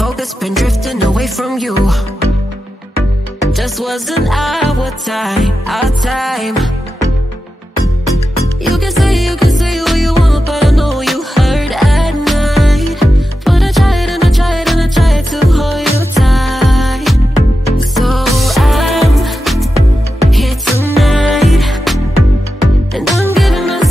always been drifting away from you. Just wasn't our time, our time. You can say, you can say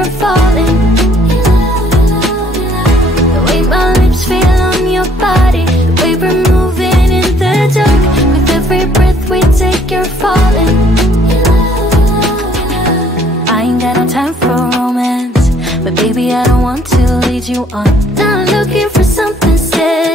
You're falling. The way my lips feel on your body, the way we're moving in the dark. With every breath we take, you're falling. I ain't got no time for romance, but baby, I don't want to lead you on. Not looking for something steady,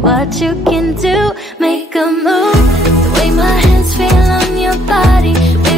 what you can do. Make a move. The way my hands feel on your body,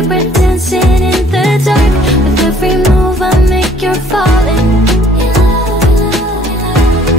we're dancing in the dark. With every move I make, you're falling.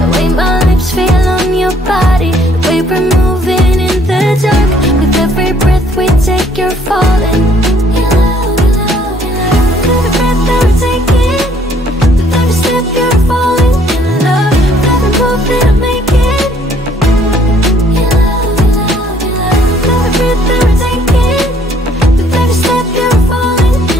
The way my lips feel on your body, we're moving in the dark. With every breath we take, you're falling.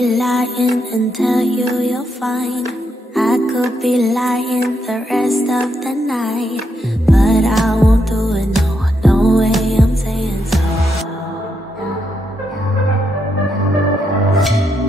Lying and tell you you're fine. I could be lying the rest of the night, but I won't do it. No, no way I'm saying so.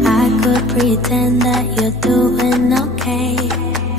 I could pretend that you're doing okay.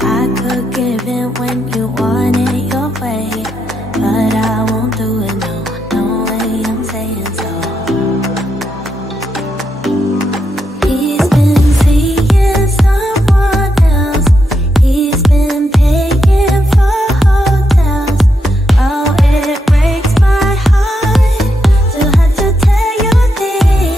I could give in when you want it your way,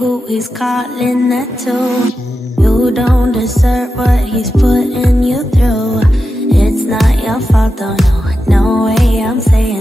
who he's calling that to. You don't deserve what he's putting you through. It's not your fault, though. No, no way I'm saying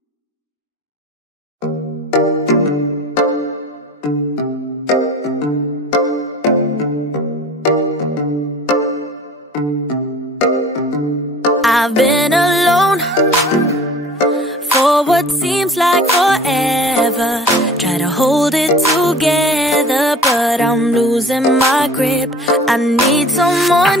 hold it together, but I'm losing my grip. I need someone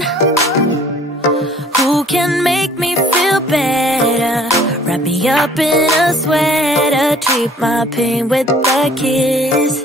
who can make me feel better. Wrap me up in a sweater, treat my pain with a kiss.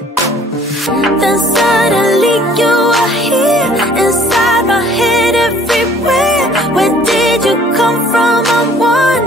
Then suddenly you are here inside my head everywhere. Where did you come from? I'm wondering,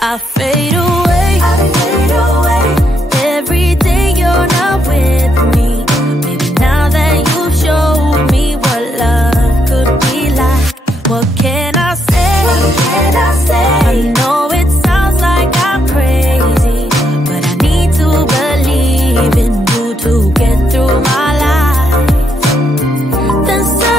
I fade away. I fade away.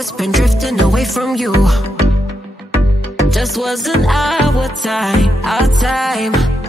focus, been drifting away from you. Just wasn't our time, our time.